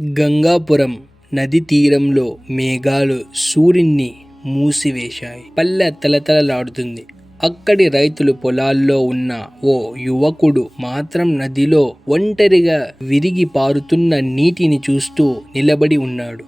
గంగాపురం నది తీరంలో మేఘాలు సూర్యున్ని మూసివేశాయి. పల్లె తలతలలాడుతుంది. అక్కడి రైతులు పొలాల్లో ఉన్న ఓ యువకుడు మాత్రం నదిలో ఒంటరిగా విరిగి పారుతున్న నీటిని చూస్తూ నిలబడి ఉన్నాడు.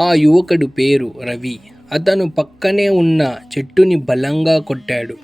ఆ యువకుడు పేరు రవి. అతను పక్కనే ఉన్న చెట్టుని బలంగా కొట్టాడు.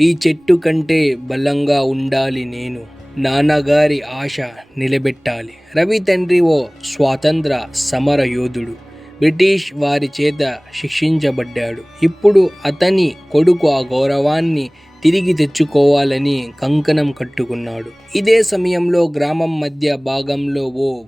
ఈ చెట్టు కంటే బలంగా ఉండాలి నేను. నాన్నగారి ఆశ నిలబెట్టాలి. రవి తండ్రి ఓ స్వాతంత్ర సమర యోధుడు. బ్రిటిష్ వారి చేత శిక్షించబడ్డాడు. ఇప్పుడు అతని కొడుకు ఆ గౌరవాన్ని తిరిగి తెచ్చుకోవాలని కంకణం కట్టుకున్నాడు. ఇదే సమయంలో గ్రామం మధ్య భాగంలో ఓ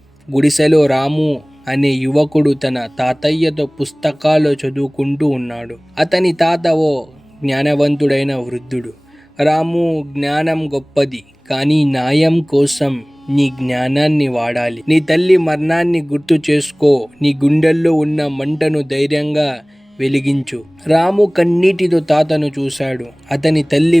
గుడిసెలో రాము అనే యువకుడు తన తాతయ్యతో పుస్తకాలు చదువుకుంటూ ఉన్నాడు. అతని తాత ఓ జ్ఞానవంతుడైన వృద్ధుడు. రాము జ్ఞానం గొప్పది కానీ న్యాయం కోసం నీ జ్ఞానాన్ని వాడాలి. నీ తల్లి మరణాన్ని గుర్తు చేసుకో నీ గుండెల్లో ఉన్న మంటను ధైర్యంగా వెలిగించు. రాము కన్నీటితో తాతను చూశాడు. అతని తల్లి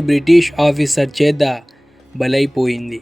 బ్రిటిష్ ఆఫీసర్ చేత బలైపోయింది.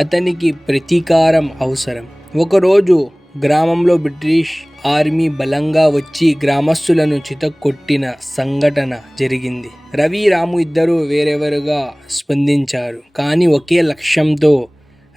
అతనికి ప్రతీకారం అవసరం. ఒకరోజు గ్రామంలో బ్రిటిష్ ఆర్మీ బలంగా వచ్చి గ్రామస్తులను చితక్కొట్టిన సంఘటన జరిగింది. రవి రాము ఇద్దరూ వేరెవరుగా స్పందించారు. కానీ ఒకే లక్ష్యంతో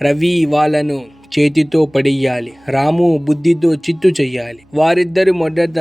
రవి వాళ్ళను చేతితో పడేయాలి. రాము బుద్ధితో చిత్తు చెయ్యాలి వారిద్దరు మొదట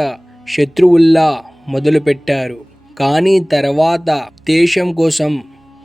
శత్రువుల్లా మొదలుపెట్టారు. కానీ తర్వాత దేశం కోసం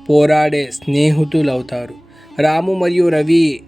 పోరాడే స్నేహితులవుతారు. రాము మరియు రవి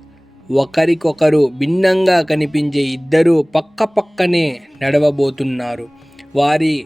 ఒకరికొకరు భిన్నంగా కనిపించే ఇద్దరు పక్క పక్కనే నడవబోతున్నారు. వారి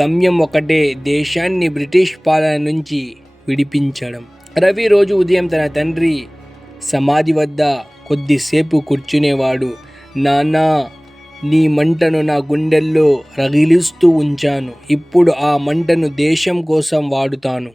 గమ్యం ఒకటే దేశాన్ని బ్రిటిష్ పాలన నుంచి విడిపించడం. రవి రోజు ఉదయం తన తండ్రి సమాధి వద్ద కొద్దిసేపు కూర్చునేవాడు. నానా నీ మంటను నా గుండెల్లో రగిలిస్తూ ఉంచాను. ఇప్పుడు ఆ మంటను దేశం కోసం వాడుతాను.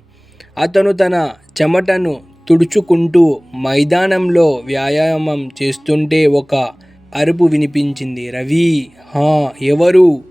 అతను తన చెమటను తుడుచుకుంటూ మైదానంలో వ్యాయామం చేస్తుంటే ఒక అరుపు వినిపించింది. రవి హా ఎవరు?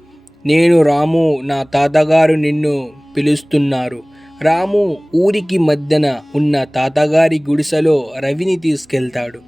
నేను రాము నా తాతగారు నిన్ను పిలుస్తున్నారు. రాము ఊరికి మధ్యన ఉన్న తాతగారి గుడిసెలో రవిని తీసుకెళ్తాడు.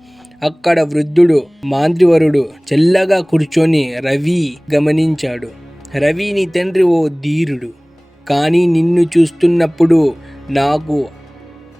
అక్కడ వృద్ధుడు మాంత్రివరుడు చెల్లగా కూర్చొని రవి గమనించాడు. రవి నీ తండ్రి ఓ ధీరుడు. కానీ నిన్ను చూస్తున్నప్పుడు నాకు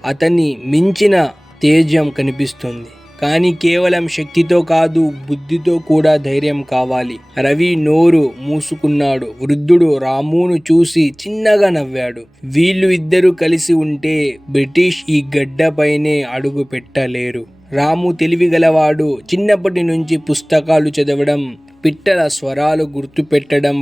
అతన్ని మించిన తేజం కనిపిస్తుంది. కానీ కేవలం శక్తితో కాదు బుద్ధితో కూడా ధైర్యం కావాలి. రవి నోరు మూసుకున్నాడు. వృద్ధుడు రామును చూసి చిన్నగా నవ్వాడు. వీళ్ళు ఇద్దరు కలిసి ఉంటే బ్రిటిష్ ఈ గడ్డపైనే అడుగు పెట్టలేరు. రాము తెలివిగలవాడు. చిన్నప్పటి నుంచి పుస్తకాలు చదవడం పిట్టల స్వరాలు గుర్తుపెట్టడం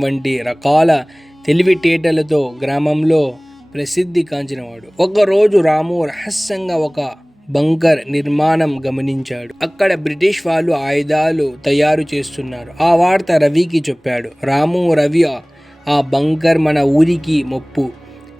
వంటి రకాల తెలివితేటలతో గ్రామంలో ప్రసిద్ధి కాంచినవాడు. ఒకరోజు రాము రహస్యంగా ఒక బంకర్ నిర్మాణం గమనించాడు. అక్కడ బ్రిటిష్ వాళ్ళు ఆయుధాలు తయారు చేస్తున్నారు. ఆ వార్త రవికి చెప్పాడు. రాము రవి ఆ బంకర్ మన ఊరికి మొప్పు.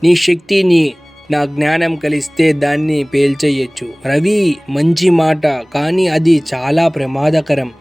నీ శక్తిని నా జ్ఞానం కలిస్తే దాన్ని పేల్చేయచ్చు. రవి మంచి మాట కానీ అది చాలా ప్రమాదకరం.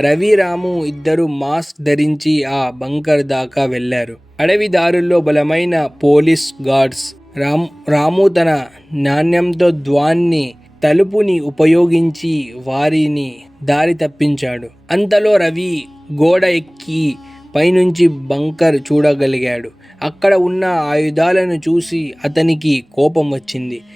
రవి రాము ఇద్దరు మాస్క్ ధరించి ఆ బంకర్ దాకా వెళ్ళారు. అడవి దారుల్లో బలమైన పోలీస్ గార్డ్స్ రామ్ రాము తన నాణ్యంతో ద్వాన్ని తలుపుని ఉపయోగించి వారిని దారి తప్పించాడు. అంతలో రవి గోడ ఎక్కి పైనుంచి బంకర్ చూడగలిగాడు. అక్కడ ఉన్న ఆయుధాలను చూసి అతనికి కోపం వచ్చింది.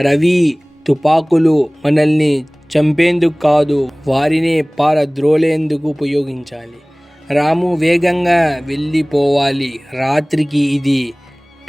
రవి తుపాకులు మనల్ని చంపేందుకు కాదు వారినే పారద్రోలేందుకు ఉపయోగించాలి. రాము వేగంగా వెళ్ళిపోవాలి. రాత్రికి ఇది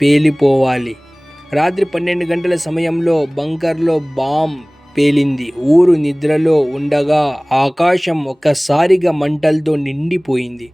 పేలిపోవాలి. రాత్రి పన్నెండు గంటల సమయంలో బంకర్లో బాంబ్ పేలింది. ఊరు నిద్రలో ఉండగా ఆకాశం ఒక్కసారిగా మంటలతో నిండిపోయింది.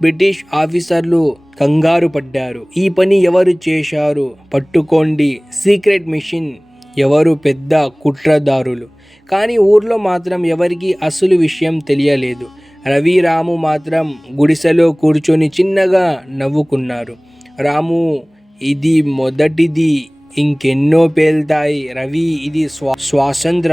బ్రిటిష్ ఆఫీసర్లు కంగారు పడ్డారు. ఈ పని ఎవరు చేశారు? పట్టుకోండి. సీక్రెట్ మిషన్ ఎవరు? పెద్ద కుట్రదారులు. కానీ ఊర్లో మాత్రం ఎవరికి అసలు విషయం తెలియలేదు. రవి రాము మాత్రం గుడిసెలో కూర్చొని చిన్నగా నవ్వుకున్నారు. రాము ఇది మొదటిది ఇంకెన్నో పేల్తాయి. రవి ఇది స్వా స్వాతంత్ర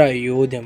యోధం.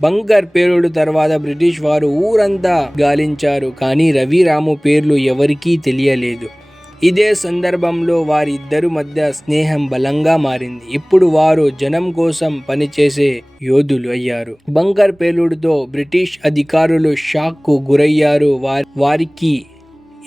బంకర్ పేరుడు తర్వాత బ్రిటిష్ వారు ఊరంతా గాలించారు. కానీ రవి రాము పేర్లు ఎవరికీ తెలియలేదు. ఇదే సందర్భంలో వారిద్దరు మధ్య స్నేహం బలంగా మారింది. ఇప్పుడు వారు జనం కోసం పనిచేసే యోధులు అయ్యారు. బంకర్ పేలుడుతో బ్రిటిష్ అధికారులు షాక్కు గురయ్యారు. వారి వారికి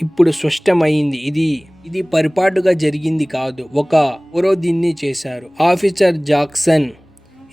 ఇప్పుడు స్పష్టమైంది ఇది ఇది పొరపాటుగా జరిగింది కాదు. ఒక ఎవరో దీన్ని చేశారు. ఆఫీసర్ జాక్సన్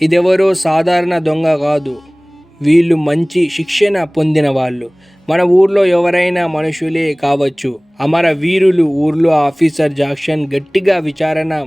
ఇదెవరో సాధారణ దొంగ కాదు. వీళ్ళు మంచి శిక్షణ పొందిన వాళ్ళు. మన ఊర్లో ఎవరైనా మనుషులే కావచ్చు. అమర వీరులు ఊర్లో ఆఫీసర్ జాక్షన్ గట్టిగా విచారణ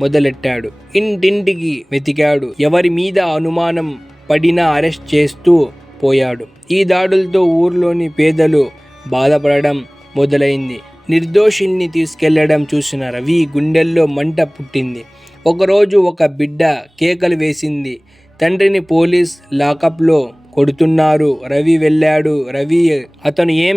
మొదలెట్టాడు. ఇంటింటికి వెతికాడు. ఎవరి మీద అనుమానం పడినా అరెస్ట్ చేస్తూ పోయాడు. ఈ దాడులతో ఊర్లోని పేదలు బాధపడడం మొదలైంది. నిర్దోషుల్ని తీసుకెళ్ళడం చూసిన రవి గుండెల్లో మంట పుట్టింది. ఒకరోజు ఒక బిడ్డ కేకలు వేసింది. తండ్రిని పోలీస్ లాకప్లో కొడుతున్నారు. రవి వెళ్ళాడు. రవి అతను ఏం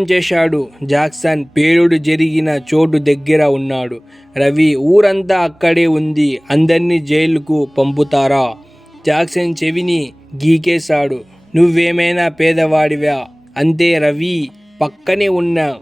చేశాడు? జాక్సన్ పేలుడు జరిగిన చోటు దగ్గర ఉన్నాడు. రవి ఊరంతా అక్కడే ఉంది. అందరినీ జైలుకు పంపుతారా? జాక్సన్ చెవిని గీకేశాడు. నువ్వేమైనా పేదవాడివా? అంతే రవి పక్కనే ఉన్న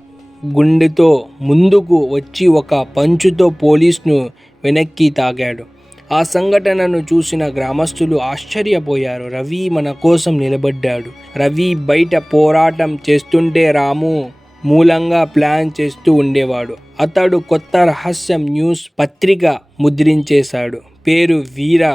గుండెతో ముందుకు వచ్చి ఒక పంచుతో పోలీస్ను వెనక్కి తాగాడు. ఆ సంఘటనను చూసిన గ్రామస్తులు ఆశ్చర్యపోయారు. రవి మన కోసం నిలబడ్డాడు. రవి బయట పోరాటం చేస్తుంటే రాము మూలంగా ప్లాన్ చేస్తూ ఉండేవాడు. అతడు కొత్త రహస్యం న్యూస్ పత్రిక ముద్రించేశాడు. పేరు వీర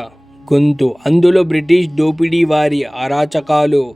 గొంతు. అందులో బ్రిటిష్ దోపిడీ వారి అరాచకాలు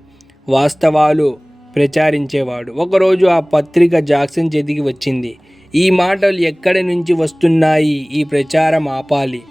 వాస్తవాలు ప్రచారించేవాడు. ఒకరోజు ఆ పత్రిక జాక్సన్ చేతికి వచ్చింది. ఈ మాటలు ఎక్కడి నుంచి వస్తున్నాయి? ఈ ప్రచారం ఆపాలి.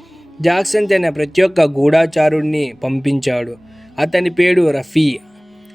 జాక్సన్ తన ప్రతి ఒక్క గూఢాచారుణ్ణి పంపించాడు. అతని పేరు రఫీ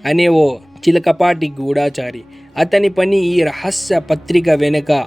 అనే ఓ చిలకపాటి గూఢాచారి. అతని పని ఈ రహస్య పత్రిక వెనుక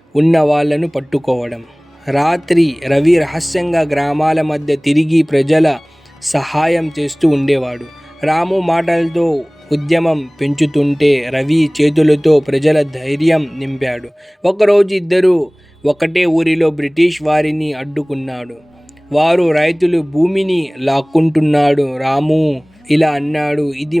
ఉన్న వాళ్ళను పట్టుకోవడం. రాత్రి రవి రహస్యంగా గ్రామాల మధ్య తిరిగి ప్రజల సహాయం చేస్తూ ఉండేవాడు. రాము మాటలతో ఉద్యమం పెంచుతుంటే రవి చేతులతో ప్రజల ధైర్యం నింపాడు. ఒకరోజు ఇద్దరు ఒకటే ఊరిలో బ్రిటిష్ వారిని అడ్డుకున్నాడు. వారు రైతులు భూమిని లాక్కుంటున్నాడు. రాము ఇలా అన్నాడు ఇది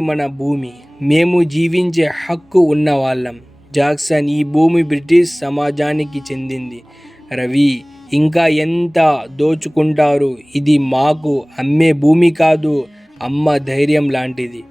మన భూమి. మేము జీవించే హక్కు ఉన్న వాళ్ళం. జాక్సన్ ఈ భూమి బ్రిటిష్ సమాజానికి చెందింది. రవి ఇంకా ఎంత దోచుకుంటారు? ఇది మాకు అమ్మే భూమి కాదు అమ్మ ధైర్యం లాంటిది.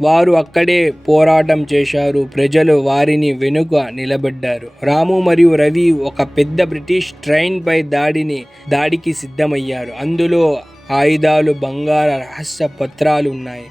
వారు అక్కడే పోరాటం చేశారు. ప్రజలు వారిని వెనుక నిలబడ్డారు. రాము మరియు రవి ఒక పెద్ద బ్రిటిష్ ట్రైన్పై దాడిని దాడికి సిద్ధమయ్యారు. అందులో ఆయుధాలు బంగార రహస్య పత్రాలు ఉన్నాయి.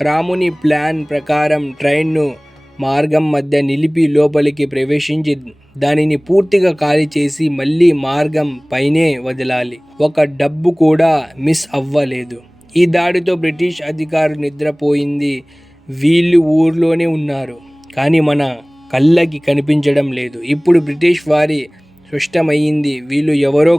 రాముని ప్లాన్ ప్రకారం ట్రైన్ను మార్గం మధ్య నిలిపి లోపలికి ప్రవేశించి దానిని పూర్తిగా ఖాళీ చేసి మళ్ళీ మార్గం పైనే వదలాలి. ఒక డబ్బు కూడా మిస్ అవ్వలేదు. ఈ దాడితో బ్రిటిష్ అధికారులు నిద్రపోయింది. వీళ్ళు ఊర్లోనే ఉన్నారు కానీ మన కళ్ళకి కనిపించడం లేదు. ఇప్పుడు బ్రిటిష్ వారి స్పష్టమైంది వీళ్ళు ఎవరో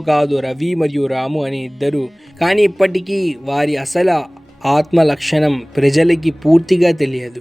కాదు రవి మరియు రాము అని ఇద్దరు. కానీ ఇప్పటికీ వారి అసలు ఆత్మ లక్షణం ప్రజలకి పూర్తిగా తెలియదు.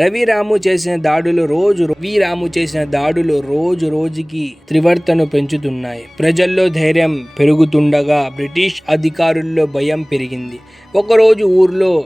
రవి రాము చేసిన దాడులు రోజు రవి రాము చేసిన దాడులు రోజు రోజుకి త్రివర్తను పెంచుతున్నాయి. ప్రజల్లో ధైర్యం పెరుగుతుండగా బ్రిటిష్ అధికారుల్లో భయం పెరిగింది. ఒకరోజు ఊర్లో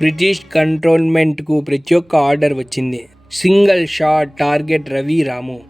బ్రిటిష్ కంట్రోల్మెంట్కు ప్రతి ఒక్క ఆర్డర్ వచ్చింది. Single shot target Ravi Ramu.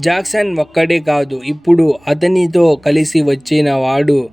Jackson ఒక్కడే కాదు ఇప్పుడు అతనితో కలిసి వచ్చిన వాడు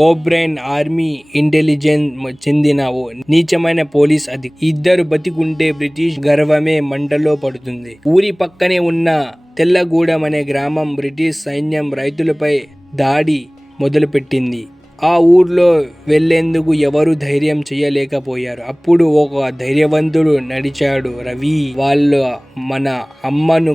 ఓబ్రైన్ ఆర్మీ ఇంటెలిజెన్స్ చెందిన ఓ నీచమైన పోలీస్ అది ఇద్దరు బతికుంటే బ్రిటిష్ గర్వమే మంటలో పడుతుంది. ఊరి పక్కనే ఉన్న తెల్లగూడెం అనే గ్రామం బ్రిటిష్ సైన్యం రైతులపై దాడి మొదలుపెట్టింది. ఆ ఊర్లో వెళ్ళేందుకు ఎవరు ధైర్యం చేయలేకపోయారు. అప్పుడు ఒక ధైర్యవంతుడు నడిచాడు. రవి వాళ్ళు మన అమ్మను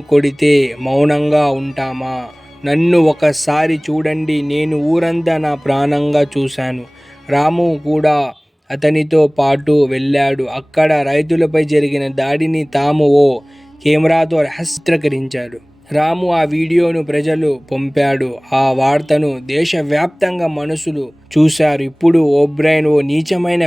కొడితే మౌనంగా ఉంటామా? నన్ను ఒకసారి చూడండి. నేను ఊరంతా నా ప్రాణంగా చూశాను. రాము కూడా అతనితో పాటు వెళ్ళాడు. అక్కడ రైతులపై జరిగిన దాడిని తాము ఓ కెమెరాతో రహస్యకరించాడు రాము ఆ వీడియోను ప్రజలు పంపాడు. ఆ వార్తను దేశవ్యాప్తంగా మనసులు చూశారు. ఇప్పుడు ఓబ్రైన్ ఓ నీచమైన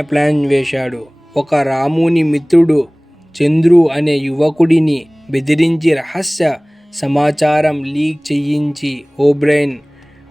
ప్లాన్ వేశాడు. ఒక రాముని మిత్రుడు చంద్రు అనే యువకుడిని బెదిరించి రహస్య సమాచారం లీక్ చేయించి ఓబ్రైన్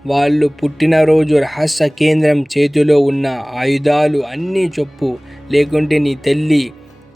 వాళ్ళు పుట్టినరోజు రహస్య కేంద్రం చేతిలో ఉన్న ఆయుధాలు అన్నీ చొప్పు లేకుంటే నీ తల్లి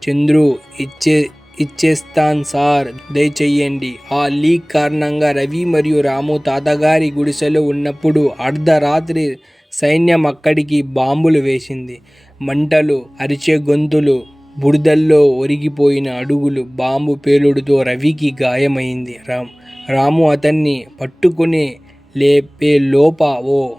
చంద్రు ఇచ్చే ఇచ్చేస్తాన్ సార్. దయచెయ్యండి ఆ లీక్ కారణంగా రవి మరియు రాము తాతగారి గుడిసెలో ఉన్నప్పుడు అర్ధరాత్రి సైన్యం అక్కడికి బాంబులు వేసింది. మంటలు అరిచే గొంతులు బురదల్లో ఒరిగిపోయిన అడుగులు బాంబు పేలుడుతో రవికి గాయమైంది. రామ్ రాము అతన్ని పట్టుకుని లేపే లోప ఓ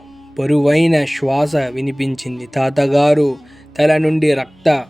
బరువైన శ్వాస వినిపించింది. తాతగారు తల నుండి రక్త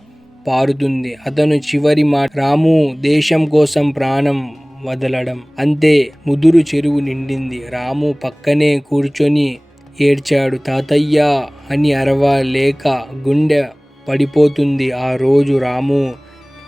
పారుతుంది. అతను చివరి మాట రాము దేశం కోసం ప్రాణం వదలడం. అంతే ముదురు చెరువు నిండింది. రాము పక్కనే కూర్చొని ఏడ్చాడు. తాతయ్య అని అరవలేక గుండె పడిపోతుంది. ఆ రోజు రాము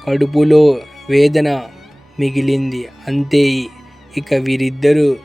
కడుపులో వేదన మిగిలింది. అంతే ఇక వీరిద్దరూ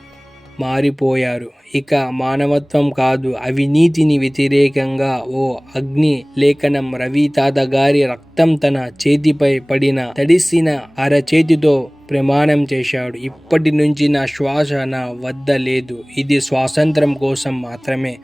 మారిపోయారు. ఇక మానవత్వం కాదు అవినీతిని వ్యతిరేకంగా ఓ అగ్ని లేఖనం రవి తాత గారి రక్తం తన చేతిపై పడిన తడిసిన అరచేతితో ప్రమాణం చేశాడు. ఇప్పటి నుంచి నా శ్వాస నా వద్ద లేదు. ఇది స్వాతంత్రం కోసం మాత్రమే.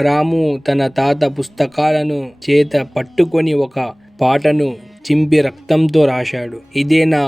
రాము తన తాత పుస్తకాలను చేత పట్టుకొని ఒక పాటను చింపి రక్తంతో రాశాడు. ఇదే నా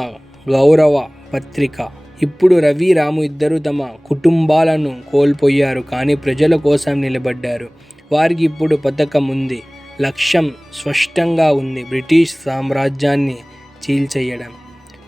గౌరవ పత్రిక. ఇప్పుడు రవి రాము ఇద్దరు తమ కుటుంబాలను కోల్పోయారు కానీ ప్రజల కోసం నిలబడ్డారు. వారికి ఇప్పుడు పథకం ఉంది. లక్ష్యం స్పష్టంగా ఉంది. బ్రిటిష్ సామ్రాజ్యాన్ని చీల్చేయడం.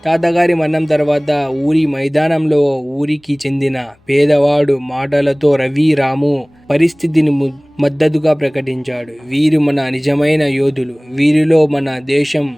తాతగారి మరణం తర్వాత ఊరి మైదానంలో ఊరికి చెందిన పేదవాడు మాటలతో రవి రాము పరిస్థితిని మద్దతుగా ప్రకటించాడు. వీరు మన నిజమైన యోధులు. వీరిలో మన దేశం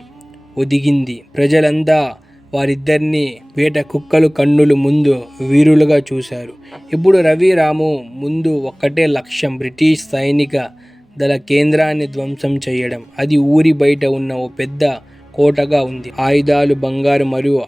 ఒదిగింది. ప్రజలంతా వారిద్దరిని వేట కుక్కలు కన్నులు ముందు వీరులుగా చూశారు. ఇప్పుడు రవి రాము ముందు ఒక్కటే లక్ష్యం బ్రిటిష్ సైనిక దళ కేంద్రాన్ని ధ్వంసం చేయడం. అది ఊరి బయట ఉన్న ఓ పెద్ద కోటగా ఉంది. ఆయుధాలు బంగారు మరియు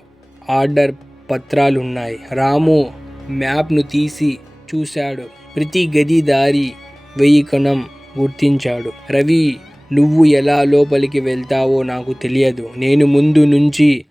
ఆర్డర్ పత్రాలు ఉన్నాయి రాము మ్యాప్ను తీసి చూశాడు. ప్రతి గది దారి వెయ్యి కణం గుర్తించాడు. రవి నువ్వు ఎలా లోపలికి వెళ్తావో నాకు తెలియదు. నేను ముందు నుంచి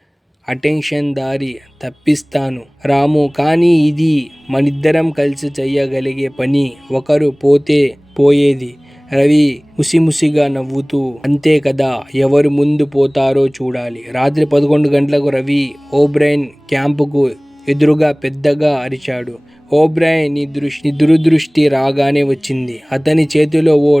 అటెన్షన్ దారి తప్పిస్తాను. రాము కానీ ఇది మనిద్దరం కలిసి చెయ్యగలిగే పని. ఒకరు పోతే పోయేది. రవి ముసిముసిగా నవ్వుతూ అంతే కదా ఎవరు ముందు పోతారో చూడాలి. రాత్రి పదకొండు గంటలకు రవి ఓబ్రైన్ క్యాంపుకు ఎదురుగా పెద్దగా అరిచాడు. ఓబ్రాయన్ నీ దృష్టి దురదృష్టి రాగానే వచ్చింది. అతని చేతిలో ఓ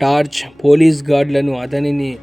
టార్చ్ పోలీస్ గార్డులను అతనిని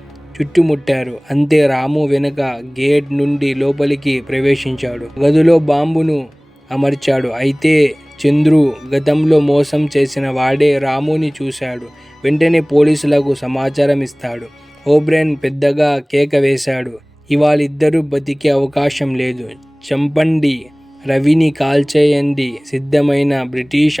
చుట్టుముట్టారు. అంతే రాము వెనక గేట్ నుండి లోపలికి ప్రవేశించాడు. గదిలో బాంబును అమర్చాడు. అయితే చంద్రు గతంలో మోసం చేసిన వాడే రాముని చూశాడు. వెంటనే పోలీసులకు సమాచారం ఇస్తాడు. ఓబ్రెన్ పెద్దగా కేక వేశాడు. ఇవాళిద్దరూ బతికే అవకాశం లేదు. చంపండి. రవిని కాల్చేయండి. సిద్ధమైన బ్రిటిష్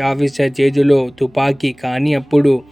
ఆఫీసర్ చేతిలో తుపాకీ. కానీ అప్పుడు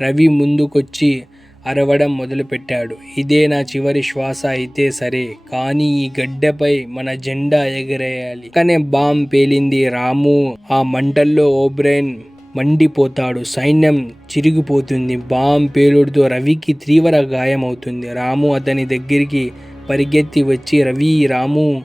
రవి ముందుకొచ్చి అరవడం మొదలుపెట్టాడు. ఇదే నా చివరి శ్వాస అయితే సరే కానీ ఈ గడ్డపై మన జెండా ఎగరేయాలి. కానీ బాంబ్ పేలింది రాము. ఆ మంటల్లో ఓబ్రైన్ మండిపోతాడు. సైన్యం చిరిగిపోతుంది. బాంబ్ పేలుడుతో రవికి తీవ్ర గాయమవుతుంది. రాము అతని దగ్గరికి పరిగెత్తి వచ్చి రవి రాము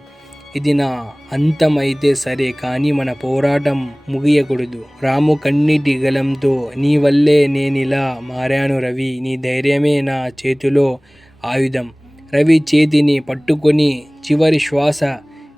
ఇది నా అంతం అయితే సరే కానీ మన పోరాటం ముగియకూడదు. రాము కన్నీటి గలంతో నీ వల్లే నేనిలా మారాను రవి. నీ ధైర్యమే నా చేతిలో ఆయుధం. రవి చేతిని పట్టుకొని చివరి శ్వాస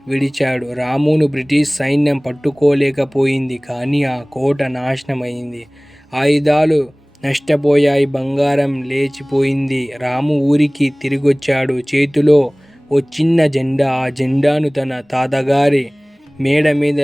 విడిచాడు. రామును బ్రిటిష్ సైన్యం పట్టుకోలేకపోయింది కానీ ఆ కోట నాశనమైంది. ఆయుధాలు నష్టపోయాయి బంగారం లేచిపోయింది. రాము ఊరికి తిరిగొచ్చాడు. చేతిలో ఓ చిన్న జెండా ఆ జెండాను తన తాతగారి మేడ మీద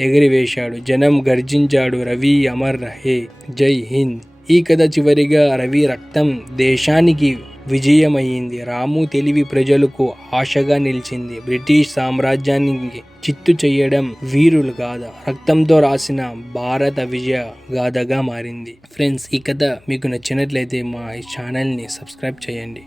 ఎగిరివేశాడు. జనం గర్జించాడు రవి అమర్ రహే జై హింద్. ఈ కథ చివరిగా రవి రక్తం దేశానికి విజయమయ్యింది. రాము తెలివి ప్రజలకు ఆశగా నిలిచింది. బ్రిటిష్ సామ్రాజ్యానికి చిత్తు చేయడం వీరులు గాథ రక్తంతో రాసిన భారత విజయ గాథగా మారింది. ఫ్రెండ్స్ ఈ కథ మీకు నచ్చినట్లయితే మా ఛానల్ని సబ్స్క్రైబ్ చేయండి.